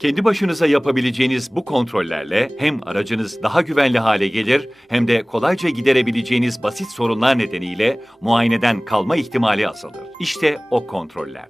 Kendi başınıza yapabileceğiniz bu kontrollerle hem aracınız daha güvenli hale gelir hem de kolayca giderebileceğiniz basit sorunlar nedeniyle muayeneden kalma ihtimali azalır. İşte o kontroller.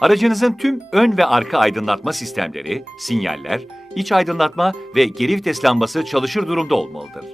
Aracınızın tüm ön ve arka aydınlatma sistemleri, sinyaller, iç aydınlatma ve geri vites lambası çalışır durumda olmalıdır.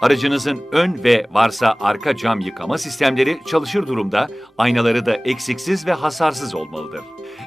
Aracınızın ön ve varsa arka cam yıkama sistemleri çalışır durumda, aynaları da eksiksiz ve hasarsız olmalıdır.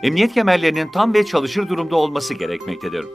Emniyet kemerlerinin tam ve çalışır durumda olması gerekmektedir.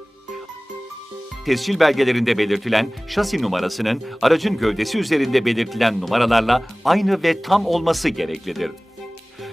Tescil belgelerinde belirtilen şasi numarasının aracın gövdesi üzerinde belirtilen numaralarla aynı ve tam olması gereklidir.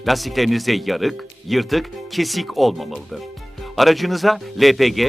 Lastiklerinizde yarık, yırtık, kesik olmamalıdır. Aracınıza LPG,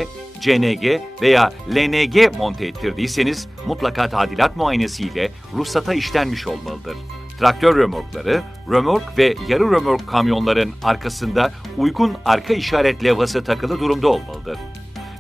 CNG veya LNG monte ettirdiyseniz mutlaka tadilat muayenesiyle ruhsata işlenmiş olmalıdır. Traktör römorkları, römork ve yarı römork kamyonların arkasında uygun arka işaret levhası takılı durumda olmalıdır.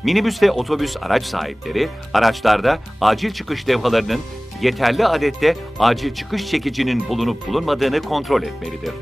Minibüs ve otobüs araç sahipleri araçlarda acil çıkış levhalarının yeterli adette acil çıkış çekicinin bulunup bulunmadığını kontrol etmelidir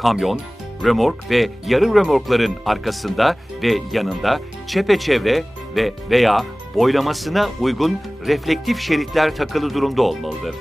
kamyon, römork ve yarı römorkların arkasında ve yanında çepeçevre ve veya boylamasına uygun reflektif şeritler takılı durumda olmalıdır.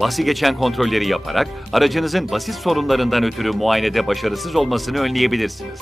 Bahsi geçen kontrolleri yaparak aracınızın basit sorunlarından ötürü muayenede başarısız olmasını önleyebilirsiniz.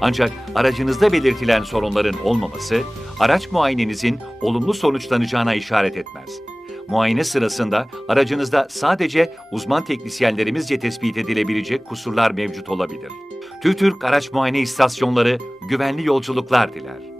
Ancak aracınızda belirtilen sorunların olmaması, araç muayenenizin olumlu sonuçlanacağına işaret etmez. Muayene sırasında aracınızda sadece uzman teknisyenlerimizce tespit edilebilecek kusurlar mevcut olabilir. TÜRK Araç Muayene İstasyonları güvenli yolculuklar diler.